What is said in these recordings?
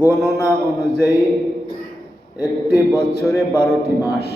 গণনা অনুযায়ী একটি বছরে বারোটি মাস।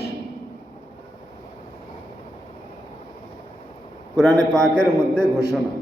কোরআনে পাকের মধ্যে ঘোষণা।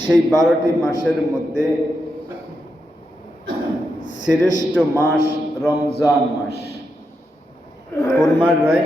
সেই বারোটি মাসের মধ্যে শ্রেষ্ঠ মাস রমজান মাস। কোন মাস ভাই?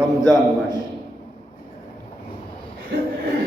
রমজান মাস।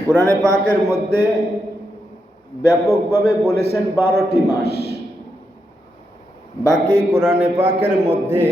কোরআনে পাকের মধ্যে ব্যাপকভাবে বলেছেন বারোটি মাস। বাকি কোরআনে পাকের মধ্যে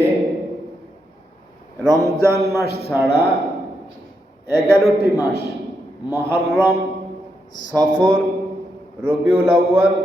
রমজান মাস ছাড়া এগারোটি মাস মহরম, সফর, রবিউল আউ্য়াল,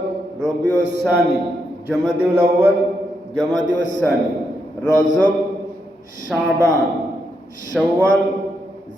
রবিউল সানি, জমাদিউল আউ্য়াল, জমাদিউল সানি, রজব, শাবান, শওয়াল,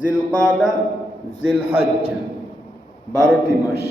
জিলকাদা জিলহজ বারোটি মাস।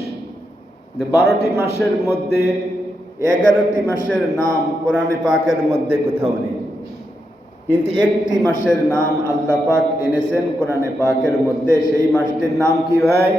বারোটি মাসের মধ্যে এগারোটি মাসের নাম কোরআনে পাকের মধ্যে কোথাও নেই। কিন্তু একটি মাসের নাম আল্লাহ পাক এনেছেন কোরআনে পাকের মধ্যে। সেই মাসটির নাম কি ভাই?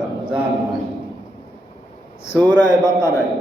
রমজান মাস। সৌরায় বাকারায়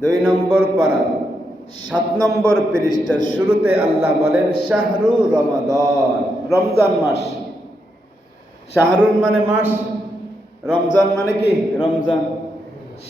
দুই নম্বর পাড়া সাত নম্বর পৃষ্ঠার শুরুতে আল্লাহ বলেন, শাহরু রমাদন, রমজান মাস। শাহরুন মানে মাস? রমজান মানে কি? রমজান।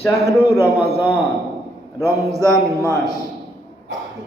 শাহরু রমাজান, রমজান মাস।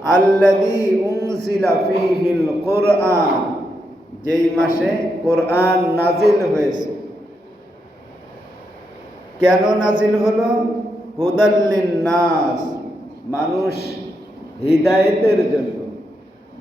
আল্লাদি উনজিলা ফিহিল কোরআন। যেই মাসে কোরআন নাজিল হয়েছে। কেন নাজিল হলো? হুদাল্লিন নাস মানুষ হৃদায়তের জন্য।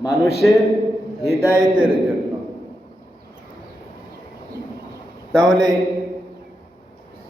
মানুষের হৃদায়তের জন্য। তাহলে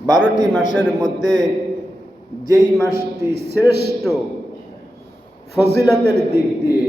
বারোটি মাসের মধ্যে যেই মাসটি শ্রেষ্ঠ ফজিলতের দিক দিয়ে,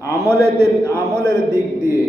আমলেদের, আমলের দিক দিয়ে,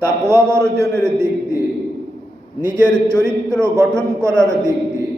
তাকওয়া অর্জনের দিক দিয়ে, নিজের চরিত্র গঠন করার দিক দিয়ে,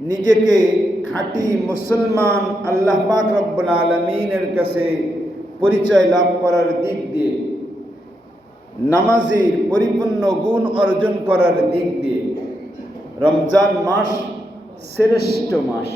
নিজেকে খাঁটি মুসলমান আল্লাহ পাক রব্বুল আলমিনের কাছে পরিচয় লাভ করার দিক দিয়ে, নামাজির পরিপূর্ণ গুণ অর্জন করার দিক দিয়ে রমজান মাস শ্রেষ্ঠ মাস।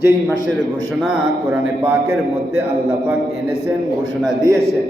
যেই মাসের ঘোষণা কোরআনে পাকের মধ্যে আল্লাহ পাক এনেছেন, ঘোষণা দিয়েছেন